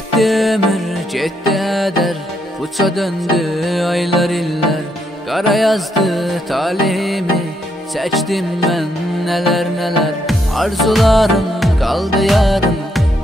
Yetti ömür cetti eder. Puça döndü aylar iller. Kara yazdı talihimi. Seçtim ben neler neler. Arzularım kaldı yarım.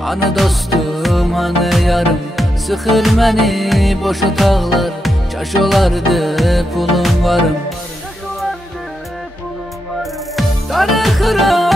Ana dostum anı yarım. Sıxır məni boş otaqlar Kaş olardı pulum varım. Kaş olardı pulum varım. Darıxıram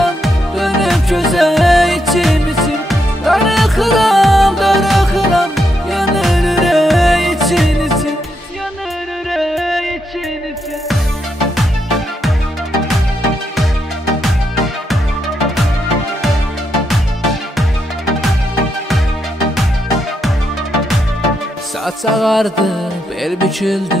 Saç ağardı, bel büküldü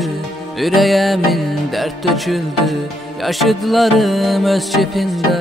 Ürəyimin dərd döküldü. Yaşıdlarım öz cipində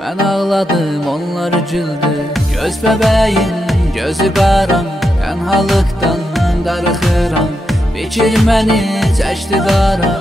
Mən ağladım, onlar güldü Göz bəbəyim, gözü qaram Tənhalıqdan darıxıram Fikir məni çəkdi dara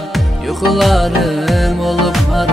Yuxularım olub haram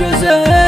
Dönüb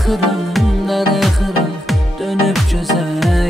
Darıxıram, darıxıram Dönüb gözə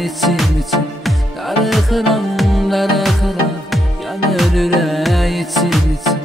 içim içim Darıxıram, darıxıram Yanır ürək içim içim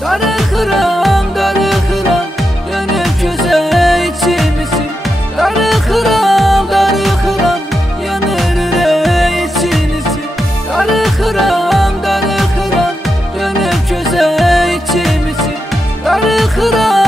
Darıxıram, darıxıram Dönüb gözə içim içim Darıxıram, darıxıram Yanır ürək içim içim Darıxıram, darıxıram Dönüb gözə içim içim Darıxıram